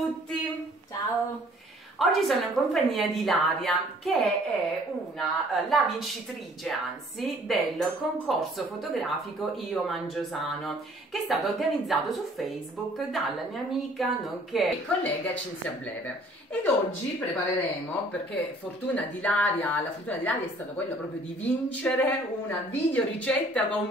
tutti! Ciao! Oggi sono in compagnia di Ilaria, che è una, eh, la vincitrice anzi, del concorso fotografico Io Mangio Sano, che è stato organizzato su Facebook dalla mia amica, nonché collega Cinzia Bleve. Ed oggi prepareremo, perché fortuna di Ilaria, la fortuna di Ilaria è stata quella proprio di vincere una videoricetta con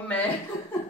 me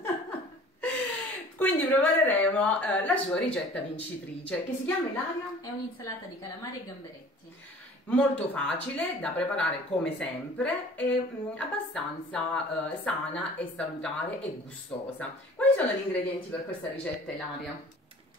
Quindi prepareremo eh, la sua ricetta vincitrice, che si chiama Ilaria? È un'insalata di calamari e gamberetti. Molto facile da preparare come sempre e mh, mm, abbastanza eh, sana e salutare e gustosa. Quali sono gli ingredienti per questa ricetta Ilaria?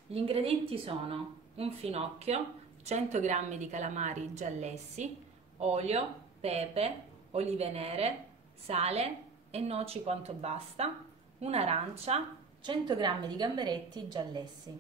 Gli ingredienti sono un finocchio, 100 g di calamari giallessi, olio, pepe, olive nere, sale e noci quanto basta, un'arancia, 100 g di gamberetti giallessi.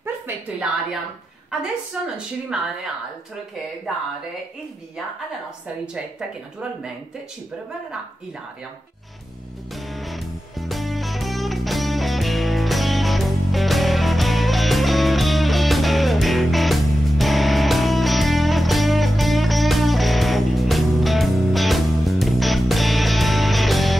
Perfetto Ilaria! Adesso non ci rimane altro che dare il via alla nostra ricetta che naturalmente ci preparerà Ilaria.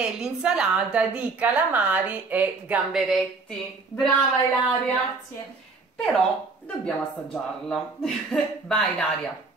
È l'insalata di calamari e gamberetti. Brava Ilaria! Grazie. Però dobbiamo assaggiarla. Vai Ilaria!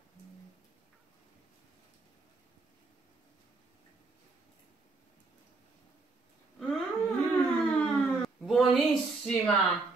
Mmm, buonissima!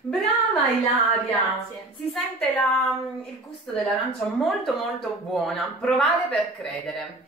Brava Ilaria! Grazie. Si sente la, il gusto dell'arancia molto molto buona. Provare per credere.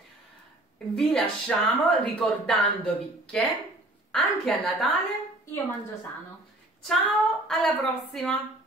Vi lasciamo ricordandovi che anche a Natale Io mangio sano. ciao, alla prossima!